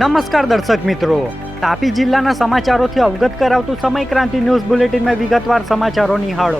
નમસ્કાર દર્શક મિત્રો. તાપી જિલ્લાના સમાચારોથી અવગત કરાવતું સમય ક્રાંતિ ન્યૂઝ બુલેટિનમાં વિગતવાર સમાચારો નિહાળો.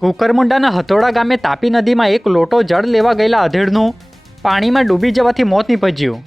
કુકરમુંડાના હથોડા ગામે તાપી નદીમાં એક લોટો જળ લેવા ગયેલા અધેડનું પાણીમાં ડૂબી જવાથી મોત નીપજ્યું.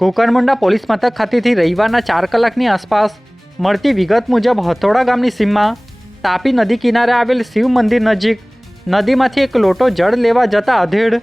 કુકરમુંડા પોલીસ મથક ખાતેથી રવિવારના ચાર કલાકની આસપાસ મળતી વિગત મુજબ હથોડા ગામની સીમમાં તાપી નદી કિનારે આવેલ શિવ મંદિર નજીક નદીમાંથી એક લોટો જળ લેવા જતા અધેડ,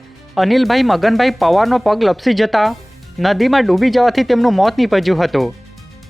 અનિલભાઈ મગનભાઈ પવારનો પગ લપસી જતા નદીમાં ડૂબી જવાથી તેમનું મોત નીપજ્યું હતું.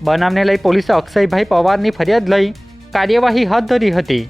બનાવને લઈ પોલીસે અક્ષયભાઈ પવારની ફરિયાદ લઈ કાર્યવાહી હાથ ધરી હતી.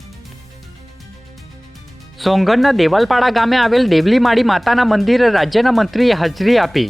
સોંગઢના દેવલપાડા ગામે આવેલ દેવલીમાળી માતાના મંદિરે રાજ્યના મંત્રીએ હાજરી આપી.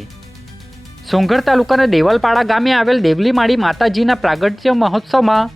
સોંગઢ તાલુકાના દેવલપાડા ગામે આવેલ દેવલીમાળી માતાજીના પ્રાગટ્ય મહોત્સવમાં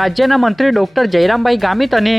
રાજ્યના મંત્રી ડૉક્ટર જયરામભાઈ ગામિત અને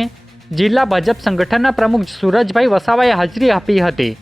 જિલ્લા ભાજપ સંગઠનના પ્રમુખ સુરજભાઈ વસાવાએ હાજરી આપી હતી,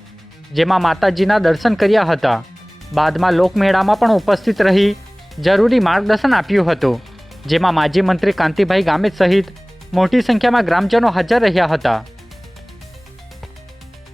જેમાં માતાજીના દર્શન કર્યા હતા. બાદમાં લોકમેળામાં પણ ઉપસ્થિત રહી જરૂરી માર્ગદર્શન આપ્યું હતું, જેમાં માજી મંત્રી કાંતિભાઈ ગામિત સહિત મોટી સંખ્યામાં ગ્રામજનો હાજર રહ્યા હતા.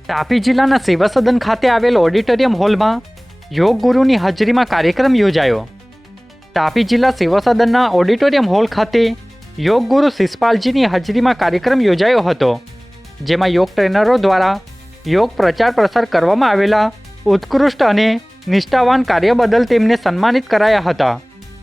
તાપી જિલ્લાના સેવા સદન ખાતે આવેલ ઓડિટોરિયમ હોલમાં યોગ ગુરુની હાજરીમાં કાર્યક્રમ યોજાયો. તાપી જિલ્લા સેવા સદનના ઓડિટોરિયમ હોલ ખાતે યોગ ગુરુ શિષપાલજીની હાજરીમાં કાર્યક્રમ યોજાયો હતો, જેમાં યોગ ટ્રેનરો દ્વારા યોગ પ્રચાર પ્રસાર કરવામાં આવેલા ઉત્કૃષ્ટ અને નિષ્ઠાવાન કાર્ય બદલ તેમને સન્માનિત કરાયા હતા,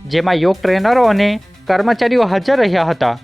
જેમાં યોગ ટ્રેનરો અને કર્મચારીઓ હાજર રહ્યા હતા.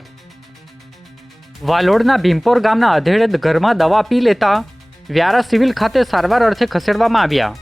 વાલોડના ભીમપોર ગામના અધેડે ઘરમાં દવા પી લેતા વ્યારા સિવિલ ખાતે સારવાર અર્થે ખસેડવામાં આવ્યા.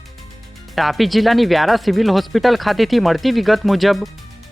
તાપી જિલ્લાની વ્યારા સિવિલ હોસ્પિટલ ખાતેથી મળતી વિગત મુજબ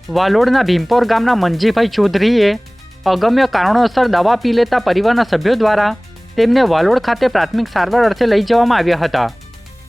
વાલોડના ભીમપોર ગામના મંજીભાઈ ચૌધરીએ અગમ્ય કારણોસર દવા પી લેતા પરિવારના સભ્યો દ્વારા તેમને વાલોડ ખાતે પ્રાથમિક સારવાર અર્થે લઈ જવામાં આવ્યા હતા.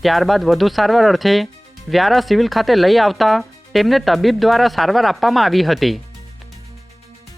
ત્યારબાદ વધુ સારવાર અર્થે વ્યારા સિવિલ ખાતે લઈ આવતા તેમને તબીબ દ્વારા સારવાર આપવામાં આવી હતી.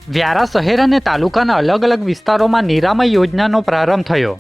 વ્યારા શહેર અને તાલુકાના અલગ અલગ વિસ્તારોમાં નિરામય યોજનાનો પ્રારંભ થયો.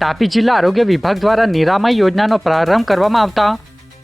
તાપી જિલ્લા આરોગ્ય વિભાગ દ્વારા નિરામય યોજનાનો પ્રારંભ કરવામાં આવતા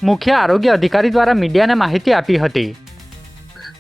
મુખ્ય આરોગ્ય અધિકારી દ્વારા મીડિયાને માહિતી આપી હતી.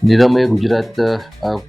નિરામય ગુજરાત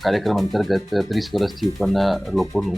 કાર્યક્રમ અંતર્ગત ત્રીસ વર્ષથી ઉપરના લોકોનું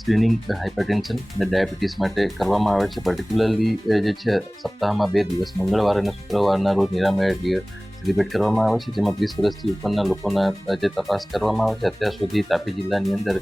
સ્ક્રીનિંગ હાઇપરટેન્શન અને ડાયાબિટીસ માટે કરવામાં આવે છે. પર્ટિક્યુલરલી જે છે, સપ્તાહમાં બે દિવસ, મંગળવાર અને શુક્રવારના રોજ નિરામય ડિયર સેલિબ્રેટ કરવામાં આવે છે, જેમાં ત્રીસ વર્ષથી ઉપરના લોકોના જે તપાસ કરવામાં આવે છે. અત્યાર સુધી તાપી જિલ્લાની અંદર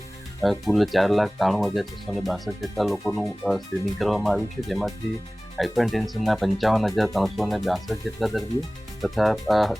કુલ ચાર લાખ ત્રાણું હજાર છસો ને બાસઠ જેટલા લોકોનું સ્ક્રીનિંગ કરવામાં આવ્યું છે, જેમાંથી હાઇપરટેન્શનના પંચાવન હજાર ત્રણસો ને બાસઠ જેટલા દર્દીઓ તથા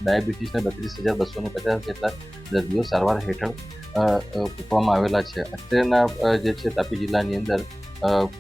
ડાયાબિટીસના બત્રીસ હજાર બસો ને પચાસ જેટલા દર્દીઓ સારવાર હેઠળ મૂકવામાં આવેલા છે. અત્યારના જે છે તાપી જિલ્લાની અંદર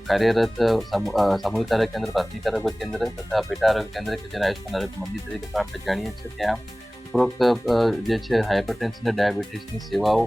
કાર્યરત સામૂહિક આરોગ્ય કેન્દ્ર, પ્રાથમિક આરોગ્ય કેન્દ્ર તથા પેટા આરોગ્ય કેન્દ્ર કે જેને આયુષ્માન આરોગ્ય મંદિર તરીકે પણ આપણે જાણીએ છીએ, ત્યાં ઉપરોક્ત જે છે હાઇપરટેન્શન ડાયાબિટીસની સેવાઓ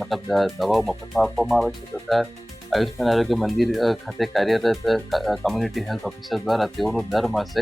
મતલબ દવાઓ મફતમાં આપવામાં આવે છે તથા આયુષ્માન આરોગ્ય મંદિર ખાતે કાર્યરત કમ્યુનિટી હેલ્થ ઓફિસર દ્વારા તેઓનું દર માસે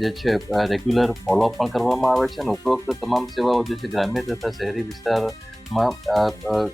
જે છે રેગ્યુલર ફોલોઅપ પણ કરવામાં આવે છે અને ઉપરોક્ત તમામ સેવાઓ જે છે ગ્રામ્ય તથા શહેરી વિસ્તારમાં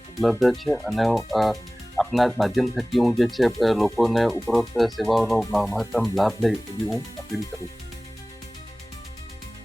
ઉપલબ્ધ છે અને આપના માધ્યમ થકી હું જે છે લોકોને ઉપરોક્ત સેવાઓનો મહત્તમ લાભ લઈ એવી હું અપીલ કરું છું.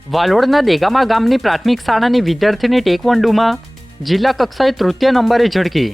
વાલોડના દેગામા ગામની પ્રાથમિક શાળાની વિદ્યાર્થીની ટેકવંડુમાં જિલ્લા કક્ષાએ તૃતીય નંબરે ઝળકી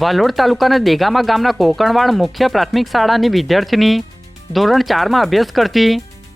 વાલોડ તાલુકાના દેગામા ગામના કોકણવાડ મુખ્ય પ્રાથમિક શાળાની વિદ્યાર્થીની ધોરણ ચારમાં અભ્યાસ કરતી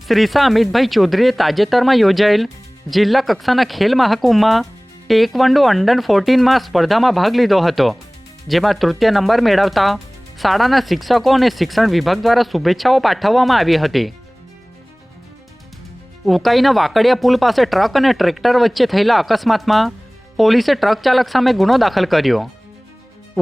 શ્રીસા અમિતભાઈ ચૌધરીએ તાજેતરમાં યોજાયેલ જિલ્લા કક્ષાના ખેલ મહાકુંભમાં ટેકવન્ડો અંડર ફોર્ટીનમાં સ્પર્ધામાં ભાગ લીધો હતો, જેમાં તૃતીય નંબર મેળવતા શાળાના શિક્ષકો અને શિક્ષણ વિભાગ દ્વારા શુભેચ્છાઓ પાઠવવામાં આવી હતી. ઉકાઈના વાકડિયા પુલ પાસે ટ્રક અને ટ્રેક્ટર વચ્ચે થયેલા અકસ્માતમાં પોલીસે ટ્રક ચાલક સામે ગુનો દાખલ કર્યો.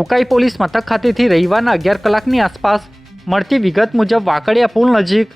ઉકાઈ પોલીસ મથક ખાતેથી રવિવારના અગિયાર કલાકની આસપાસ મળતી વિગત મુજબ વાકડિયા પુલ નજીક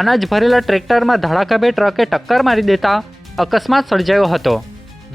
અનાજ ભરેલા ટ્રેક્ટરમાં ધડાકાભે ટ્રકે ટક્કર મારી દેતા અકસ્માત સર્જાયો હતો.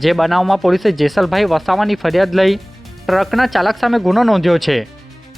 જે બનાવમાં પોલીસે જેસલભાઈ વસાવાની ફરિયાદ લઈ ટ્રકના ચાલક સામે ગુનો નોંધ્યો છે,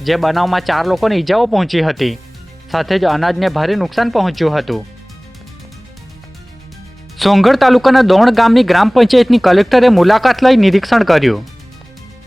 જે બનાવમાં ચાર લોકોને ઈજાઓ પહોંચી હતી. સાથે જ અનાજને ભારે નુકસાન પહોંચ્યું હતું. સોંગઢ તાલુકાના દોણ ગામની ગ્રામ પંચાયતની કલેક્ટરે મુલાકાત લઈ નિરીક્ષણ કર્યું.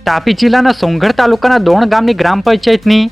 તાપી જિલ્લાના સોંગઢ તાલુકાના દોણ ગામની ગ્રામ પંચાયતની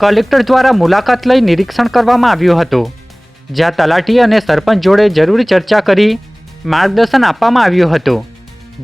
કલેક્ટર દ્વારા મુલાકાત લઈ નિરીક્ષણ કરવામાં આવ્યું હતું. જ્યાં તલાટી અને સરપંચ જોડે જરૂરી ચર્ચા કરી માર્ગદર્શન આપવામાં આવ્યું હતું,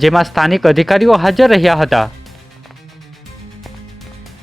જેમાં સ્થાનિક અધિકારીઓ હાજર રહ્યા હતા.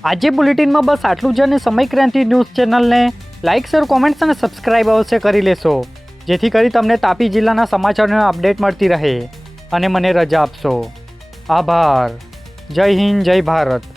આજે બુલેટિનમાં બસ આટલું જ અને સમય ક્રાંતિ ન્યૂઝ ચેનલને લાઇક શેર, કોમેન્ટ્સ અને સબસ્ક્રાઇબ અવશ્ય કરી લેશો, જેથી કરી તમને તાપી જિલ્લાના સમાચારોની અપડેટ મળતી રહે. અને મને રજા આપશો. આભાર. જય હિન્દ જય ભારત.